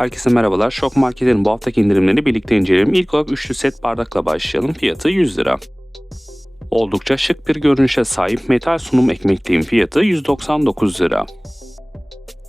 Herkese merhabalar. Şok Market'in bu haftaki indirimlerini birlikte inceleyelim. İlk olarak üçlü set bardakla başlayalım. Fiyatı 100 lira. Oldukça şık bir görünüşe sahip metal sunum ekmekliğin fiyatı 199 lira.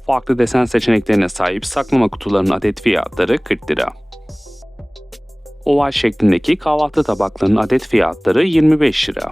Farklı desen seçeneklerine sahip saklama kutularının adet fiyatları 40 lira. Oval şeklindeki kahvaltı tabaklarının adet fiyatları 25 lira.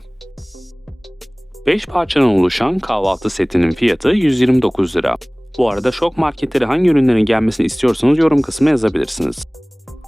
5 parçadan oluşan kahvaltı setinin fiyatı 129 lira. Bu arada şok marketlere hangi ürünlerin gelmesini istiyorsanız yorum kısmına yazabilirsiniz.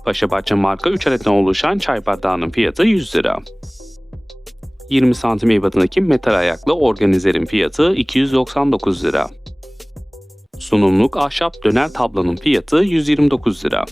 Paşabahçe marka 3 adetten oluşan çay bardağının fiyatı 100 lira. 20 santim ebatındaki metal ayaklı organizerin fiyatı 299 lira. Sunumluk ahşap döner tablonun fiyatı 129 lira.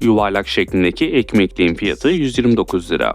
Yuvarlak şeklindeki ekmekliğin fiyatı 129 lira.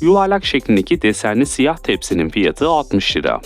Yuvarlak şeklindeki desenli siyah tepsinin fiyatı 60 lira.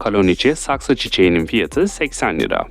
Kaloniçe saksı çiçeğinin fiyatı 80 lira.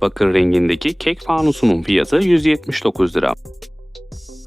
Bakır rengindeki kek fanusunun fiyatı 179 lira.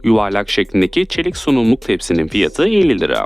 Yuvarlak şeklindeki çelik sunumluk tepsinin fiyatı 50 lira.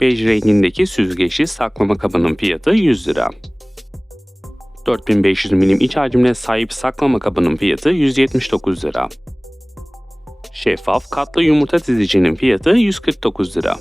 Bej rengindeki süzgeçli saklama kabının fiyatı 100 lira. 4500 milim iç hacmine sahip saklama kabının fiyatı 179 lira. Şeffaf katlı yumurta dizicinin fiyatı 149 lira.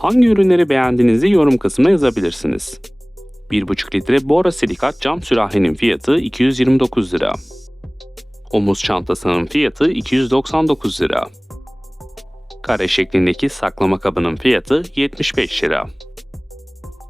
Hangi ürünleri beğendiğinizi yorum kısmına yazabilirsiniz. 1,5 litre borosilikat cam sürahinin fiyatı 229 lira. Omuz çantasının fiyatı 299 lira. Kare şeklindeki saklama kabının fiyatı 75 lira.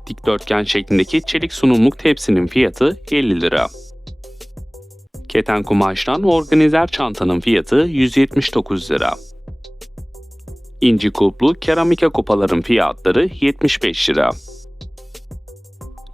Dikdörtgen şeklindeki çelik sunumluk tepsinin fiyatı 50 lira. Keten kumaştan organizer çantanın fiyatı 179 lira. İnci kulplu keramika kupaların fiyatları 75 lira.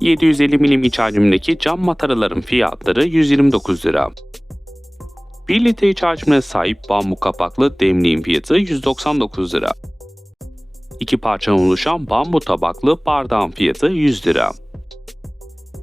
750 milim iç hacmindeki cam mataraların fiyatları 129 lira. 1 litre iç hacmine sahip bambu kapaklı demliğin fiyatı 199 lira. 2 parçadan oluşan bambu tabaklı bardağın fiyatı 100 lira.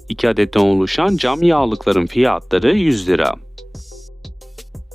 2 adetten oluşan cam yağlıkların fiyatları 100 lira.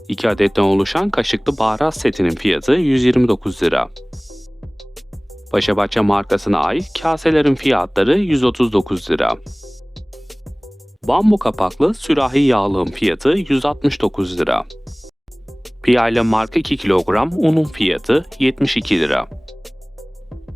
2 adetten oluşan kaşıklı baharat setinin fiyatı 129 lira. Paşabahçe markasına ait kaselerin fiyatları 139 lira. Bambu kapaklı sürahi yağlığın fiyatı 169 lira. Piyale marka 2 kilogram unun fiyatı 72 lira.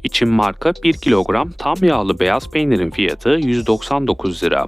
İçin marka 1 kilogram tam yağlı beyaz peynirin fiyatı 199 lira.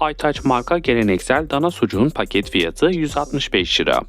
Aytaç marka geleneksel dana sucuğun paket fiyatı 165 lira.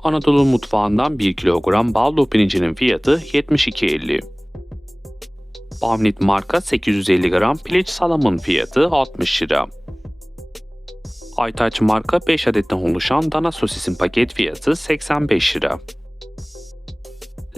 Anadolu mutfağından 1 kilogram baldo pirincinin fiyatı 72.50. Bavnit marka 850 gram piliç salamın fiyatı 60 lira. Aytaç marka 5 adetten oluşan dana sosisin paket fiyatı 85 lira.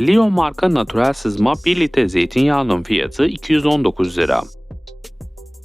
Leo marka natural sızma 1 litre zeytinyağının fiyatı 219 lira.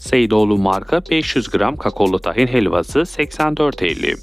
Seydoğlu marka 500 gram kakaolu tahin helvası 84.50.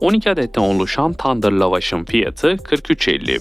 12 adetten oluşan tandır lavaşın fiyatı 43.50.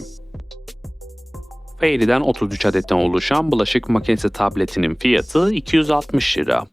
Fairy'den 33 adetten oluşan bulaşık makinesi tabletinin fiyatı 260 lira.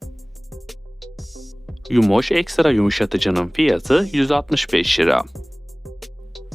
Yumoş ekstra yumuşatıcının fiyatı 165 lira.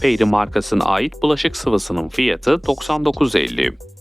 Fairy markasına ait bulaşık sıvısının fiyatı 99.50.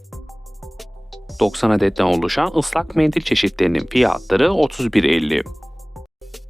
90 adetten oluşan ıslak mendil çeşitlerinin fiyatları 31.50.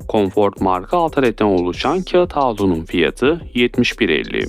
Comfort marka 6 adetten oluşan kağıt havlunun fiyatı 71.50.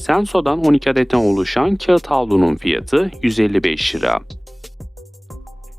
Senso'dan 12 adetten oluşan kağıt havlunun fiyatı 155 lira.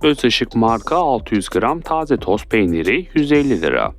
Özışık marka 600 gram taze toz peyniri 150 lira.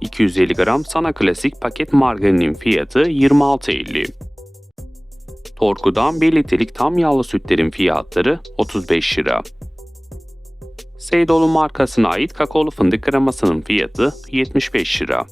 250 gram sana klasik paket margarinin fiyatı 26.50. Torku'dan 1 litrelik tam yağlı sütlerin fiyatları 35 lira. Seydoğlu markasına ait kakaolu fındık kremasının fiyatı 75 lira.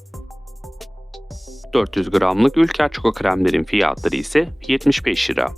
400 gramlık Ülker Çoko kremlerin fiyatları ise 75 lira.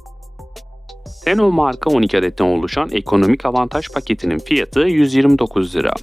Tenno marka 12 adetten oluşan ekonomik avantaj paketinin fiyatı 129 lira.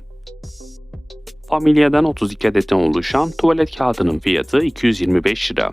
Familya'dan 32 adetten oluşan tuvalet kağıdının fiyatı 225 lira.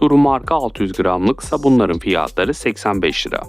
Durum marka 600 gramlık sabunların fiyatları 85 lira.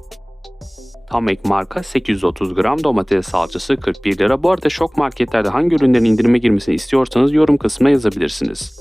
Tamek marka 830 gram domates salçası 41 lira. Bu arada şok marketlerde hangi ürünlerin indirime girmesini istiyorsanız yorum kısmına yazabilirsiniz.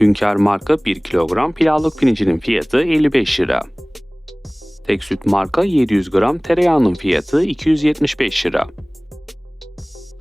Hünkar marka 1 kilogram pilavlık pirincinin fiyatı 55 lira. Tek süt marka 700 gram tereyağının fiyatı 275 lira.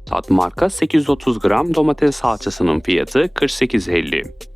Tat marka 830 gram domates salçasının fiyatı 48.50.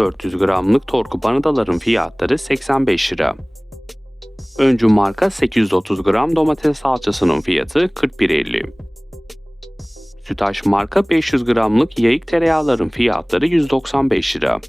400 gramlık torku banadaların fiyatları 85 lira. Öncü marka 830 gram domates salçasının fiyatı 41.50. Sütaş marka 500 gramlık yayık tereyağların fiyatları 195 lira.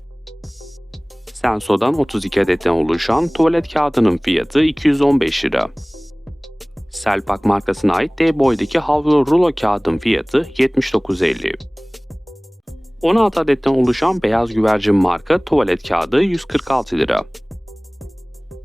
Senso'dan 32 adetten oluşan tuvalet kağıdının fiyatı 215 lira. Selpak markasına ait D boydaki havlu rulo kağıdın fiyatı 79.50. 16 adetten oluşan beyaz güvercin marka tuvalet kağıdı 146 lira.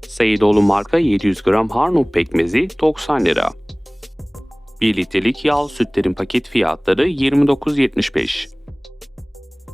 Seyidoğlu marka 700 gram Harnut pekmezi 90 lira. 1 litrelik yağlı sütlerin paket fiyatları 29.75.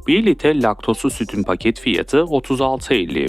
1 litre laktozsuz sütün paket fiyatı 36.50.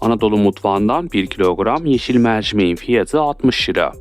Anadolu mutfağından 1 kilogram yeşil mercimeğin fiyatı 60 lira.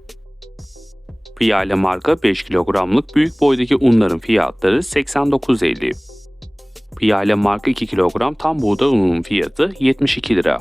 Piyale marka 5 kilogramlık büyük boydaki unların fiyatları 89.50. Piyale marka 2 kilogram tam buğday ununun fiyatı 72 lira.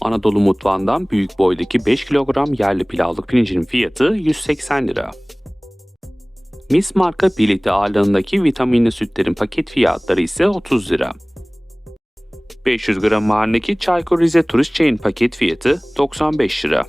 Anadolu mutfağından büyük boydaki 5 kilogram yerli pilavlık pirincin fiyatı 180 lira. Mis marka 1 litre ağırlığındaki vitaminli sütlerin paket fiyatları ise 30 lira. 500 gram ağırlığındaki Çaykur Rize Turist Çay'ın paket fiyatı 95 lira.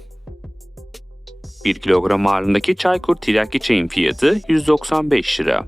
1 kilogram ağırlığındaki Çaykur Tiryaki Çay'ın fiyatı 195 lira.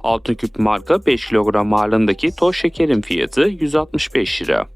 Altın küp marka 5 kilogram ağırlığındaki toz şekerin fiyatı 165 lira.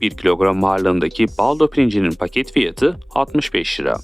1 kilogram ağırlığındaki baldo pirincinin paket fiyatı 65 lira.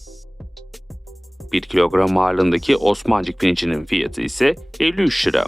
1 kilogram ağırlığındaki Osmancık pirincinin fiyatı ise 53 lira.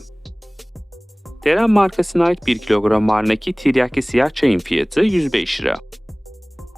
Deren markasına ait 1 kilogram ağırlığındaki tiryaki siyah çayın fiyatı 105 lira.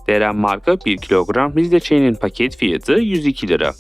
Deren marka 1 kilogram Rize çayının paket fiyatı 102 lira.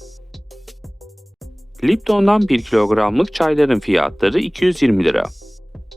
Lipton'dan 1 kilogramlık çayların fiyatları 220 lira.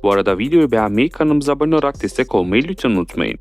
Bu arada videoyu beğenmeyi, kanalımıza abone olarak destek olmayı lütfen unutmayın.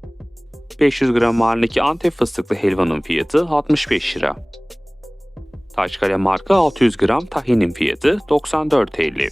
500 gram ağırlığındaki Antep fıstıklı helvanın fiyatı 65 lira. Taşkale marka 600 gram tahinin fiyatı 94 TL.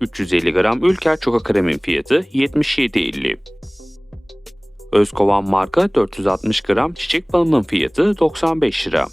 350 gram Ülker Çoka Krem'in fiyatı 77.50. Özkovan marka 460 gram çiçek balının fiyatı 95 lira.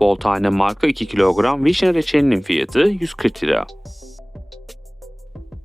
Bol tane marka 2 kilogram vişne reçelinin fiyatı 140 lira.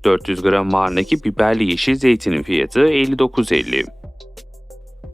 400 gram marındaki biberli yeşil zeytinin fiyatı 59.50.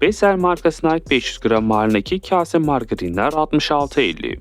Besel markasına ait 500 gram marındaki kase margarinler 66.50.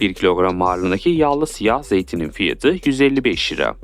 1 kilogram ağırlığındaki yağlı siyah zeytinin fiyatı 155 lira.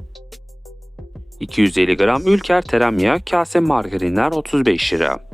250 gram ülker tereyağı kase margarinler 35 lira.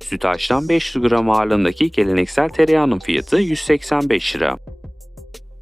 Sütaş'tan 500 gram ağırlığındaki geleneksel tereyağının fiyatı 185 lira.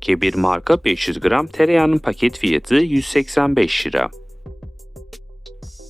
Kebir marka 500 gram tereyağının paket fiyatı 185 lira.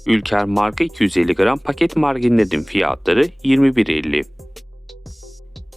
Ülker marka 250 gram paket margarinlerin fiyatları 21.50.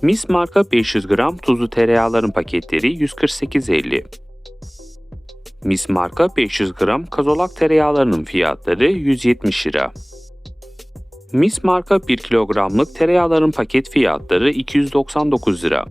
Mis marka 500 gram tuzlu tereyağların paketleri 148.50. Mis marka 500 gram kazolak tereyağlarının fiyatları 170 lira. Mis marka 1 kilogramlık tereyağların paket fiyatları 299 lira.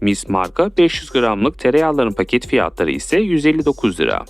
Mis marka 500 gramlık tereyağların paket fiyatları ise 159 lira.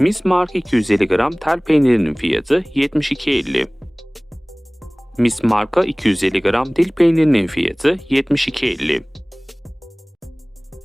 Mis marka 250 gram tel peynirinin fiyatı 72.50. Mis marka 250 gram dil peynirinin fiyatı 72.50.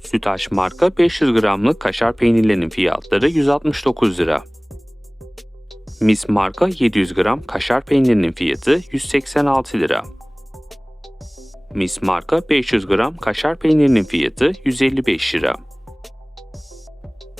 Sütaş marka 500 gramlık kaşar peynirlerinin fiyatları 169 lira. Mis marka 700 gram kaşar peynirinin fiyatı 186 lira. Mis marka 500 gram kaşar peynirinin fiyatı 155 lira.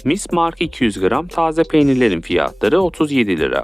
Mis marka 200 gram taze peynirlerin fiyatları 37 lira.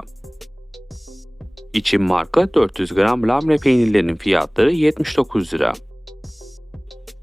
İçim marka 400 gram lamre peynirlerinin fiyatları 79 lira.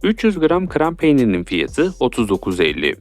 300 gram krem peynirinin fiyatı 39.50.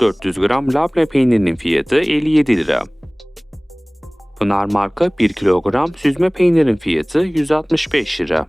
400 gram labne peynirinin fiyatı 57 lira. Pınar marka 1 kilogram süzme peynirin fiyatı 165 lira.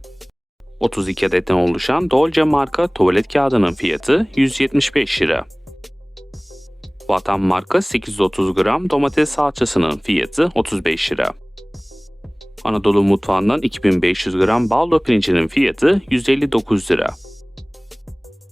32 adetten oluşan Dolce marka tuvalet kağıdının fiyatı 175 lira. Vatan marka 830 gram domates salçasının fiyatı 35 lira. Anadolu mutfağından 2500 gram baldo pirincinin fiyatı 159 lira.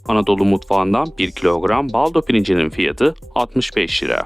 Anadolu mutfağından 1 kilogram baldo pirincinin fiyatı 65 lira.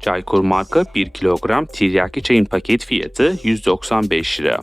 Çaykur marka 1 kilogram tiryaki çayın paket fiyatı 195 lira.